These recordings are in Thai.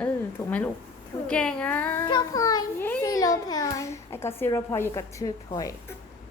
เออ ถูกไหมลูกเก่งอะ two point zero point I got zero point you got two point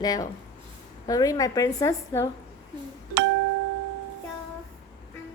เร็ว Hurry my princess เร็วจออัง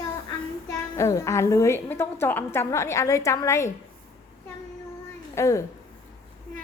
จออังจังเออ อ่านเลย ไม่ต้องจออำจำแล้วอันนี่อ่านเลยจำอะไร จำนวนเออ ใน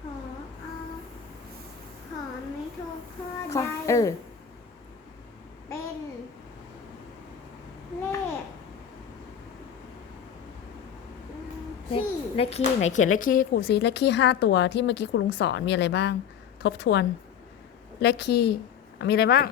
ขอเอาขอไม่ถูกข้อข้อใด เออ เป็นเลขอืม เลขที่เลขคี่ไหนเขียนเลขคี่ให้ครูซิเลขคี่ห้าตัวที่เมื่อกี้ครูลุงสอนมีอะไรบ้าง ทบทวน เลขคี่อะมีอะไรบ้าง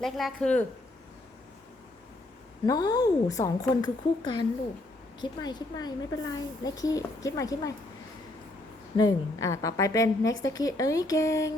เลขแรกคือ no สองคนคือคู่กันลูกคิดใหม่คิดใหม่ไม่เป็นไรเลขคี่คิดใหม่คิดใหม่หนึ่งอะต่อไปเป็น next เลขคี่เอ้ยเก่ง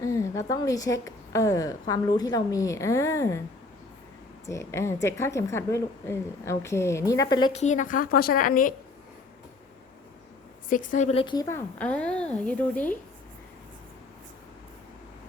เออเราต้องรีเช็คเออความรู้ที่เรามี เออเจ็ดเออเจ็ดคาดเข็มขัดด้วยลูกเออโอเค นี่นะเป็นเลขคี่นะคะ เพราะฉะนั้นอันนี้ six ใช่เป็นเลขคี่เปล่า เออ you do ดิ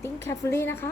think carefully นะคะ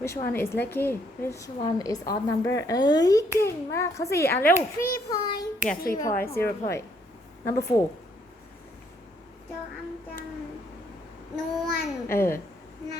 which one is lucky which one is odd number เอ้ย เก่งมากเขาสี่อะเร็ว three point yeah three point zero point number four จออังจังนวลเออ ใน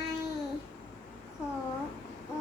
ขอโอ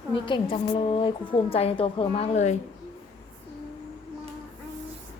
ขอนี่เก่งจังเลย ครูภูมิใจในตัวเพอมากเลย อืมมอไอ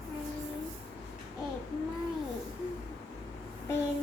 ไอเอกไม่ เป็น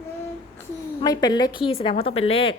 เลขคี่ ไม่เป็นเลขคี่แสดงว่าต้องเป็นเลข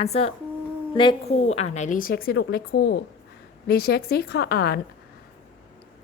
answer คู่เลขคู่อ่าไหนรีเช็คสิลูกเลขคู่รีเช็คสิข้ออ่าน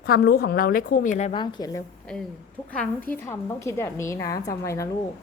ความรู้ของเราเลขคู่มีอะไรบ้างเขียนเร็วเออทุกครั้งที่ทำต้องคิดแบบนี้นะจำไว้นะลูก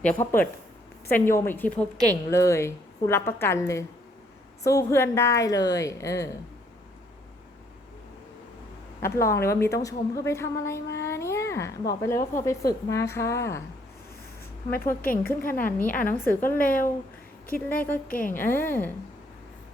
เดี๋ยวพอเปิดเซนโยมอีกทีเพอเก่งเลยครูรับประกันเลย สู้เพื่อนได้เลย เออรับรองเลยว่ามีต้องชมเพื่อไปทำอะไรมาเนี่ย บอกไปเลยว่าเพอไปฝึกมาค่ะ ทำไมเพอเก่งขึ้นขนาดนี้ อ่านหนังสือก็เร็ว คิดเลขก็เก่ง เออ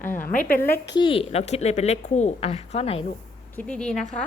อ่าไม่เป็นเลขขี้ เราคิดเลยเป็นเลขคู่ อะ ข้อไหนลูก คิดดีๆนะคะ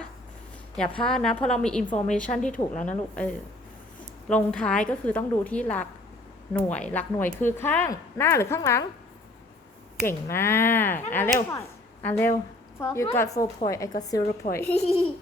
อย่าพลาดนะ เพราะเรามีอินโฟเมชันที่ถูกแล้วนะลูก เออ ลงท้ายก็คือต้องดูที่หลักหน่วย หลักหน่วยคือข้างหน้าหรือข้างหลัง เก่งมาก อะเร็ว อะเร็ว Four you point got four point I got zero point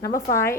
number five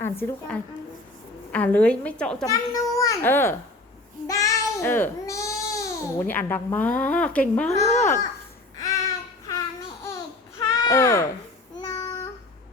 อ่านสิลูก อ่านอ่านเลยไม่เจาะจจำนวนำ เออ ได้เออเมโอ้โหนี่อ่านดังมาก เก่งมาก อาคาไม่เอกค่ะ เออ นอ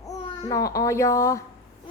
อัวนออย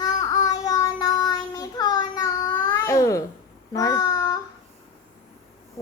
นอออยอน้อยไม่โทน้อยเออ น้อย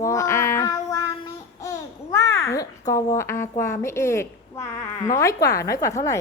วออาวาไม่เอกว่าเออกวอากว่าไม่เอก ว่าน้อยกว่า น้อยกว่าเท่าไหร่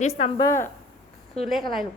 this number คือเลขอะไรลูก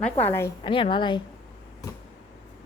น้อยกว่าอะไร อันนี้อ่านว่าอะไร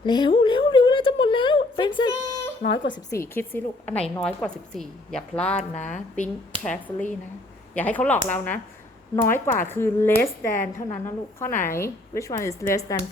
เร็วเร็วเร็วแล้วจะหมดแล้วเป็นเซน้อยกว่า 14 คิดสิลูก อันไหนน้อยกว่า 14 อย่าพลาดนะ think carefully นะ อย่าให้เขาหลอกเรานะ น้อยกว่าคือ less than เท่านั้นนะลูก ข้อไหน which one is less than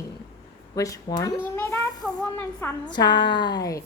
14 which อั one นนี้ไม่ได้เพราะว่ามันซ้ำกันใช่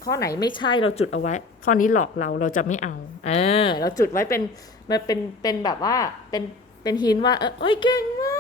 ข้อไหนไม่ใช่เราจุดเอาไว้ ข้อนี้หลอกเราเราจะไม่เอา เออ เราจุดไว้เป็นมันเป็นเป็นแบบว่าเป็นเป็นหินว่า เออเอ้ยเก่งมา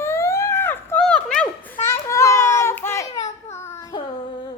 กก็ออกแล้ว ได้พอ ไป ที่เราพอ เอ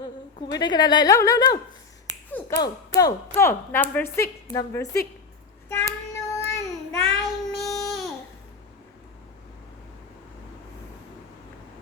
อครู ไม่ได้คะแนนเลยเร็วเร็วเร็ว go go go number six number six จำนวนได้เม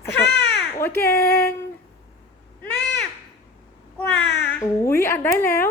สะกดค่าโอ้ยเก่งมากกว่าอุ้ยอ่านได้แล้ว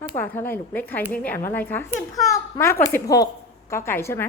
มากกว่าเท่าไหร่ลูกเลขไทยเลขนี้อ่านว่าอะไรคะ สิบหกมากกว่าสิบหกกอไก่ใช่ไหม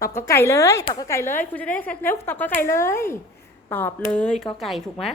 ตอบกอไก่เลย ตอบกอไก่เลย คุณจะได้เร็วตอบกอไก่เลย ตอบเลยกอไก่ถูกไหม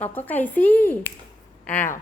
ตอบกอไก่สิอ้าว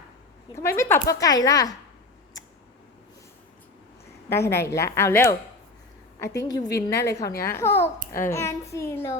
ทำไมไม่ตอบกอไก่ล่ะ ได้คะแนนอีกแล้วอ้าวเร็ว I think you win แน่เลยคราวเนี้ย หก เออ and zero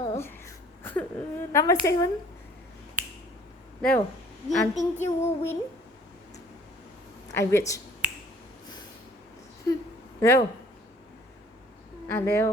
number seven เร็ว you อัน think you will win I wish เร็ว อะเร็ว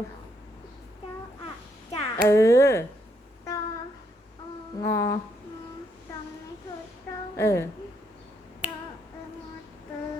เจ้าอะจ่าเออ ตอองอต เออ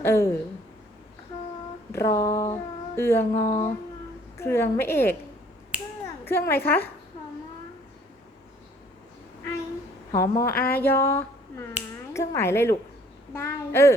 เออ รอ เอืองอ เครื่องไม่เอก เครื่องอะไรคะหอมอไอหอมายอ เครื่องหมายเลยลูก เออ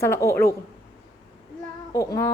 สระโอลูกโอกงอ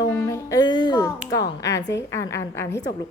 ลงเลยเออกล่องอ่านซิอ่านอ่านอ่านให้จบลูก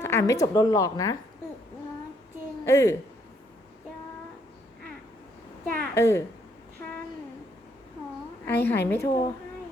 ถ้าอ่านไม่จบโดนหลอกนะ เออจออะจะเออ ทันหอไอหายไม่โทร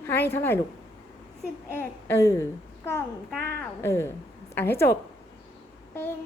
ให้เท่าไหร่ลูก สิบเอ็ดเออ กล่องเก้าเออ อ่านให้จบ เป็น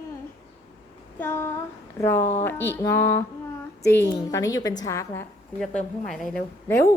จอรออีงอ งอจริง ตอนนี้อยู่เป็นชาร์กแล้วอยู่จะเติมเครื่องหมายอะไรเร็ว เร็ว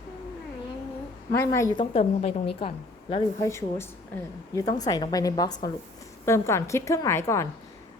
เครื่องหมายอันนี้ ไม่ไม่อยู่ต้องเติมลงไปตรงนี้ก่อน แล้วอยู่ค่อยชูสเอออยู่ต้องใส่ลงไปในบ็อกซ์ก่อนลูก เติมก่อนคิดเครื่องหมายก่อน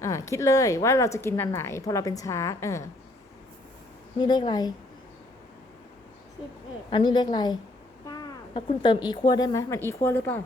อ่าคิดเลยว่าเราจะกินอันไหน พอเราเป็นชาร์กเออ นี่เลขอะไรสิบเอ็ดอันนี้เลขอะไรเก้าแล้วคุณเติมอีควได้ไหมมันอีควหรือเปล่า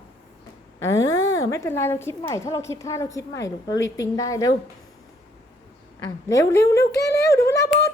เออ ไม่เป็นไรเราคิดใหม่ ถ้าเราคิดพลาดเราคิดใหม่ลูกเรารีติงได้เร็วอะเร็วเร็วเร็วแกเร็วดูเวลาหมด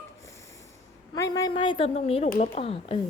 ไม่ไม่ไม่เติมตรงนี้ลูกลบออก เออ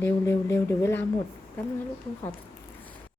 เร็วเร็วเร็วเดี๋ยวเวลาหมดแป๊บนึงนะลูกคุณขอ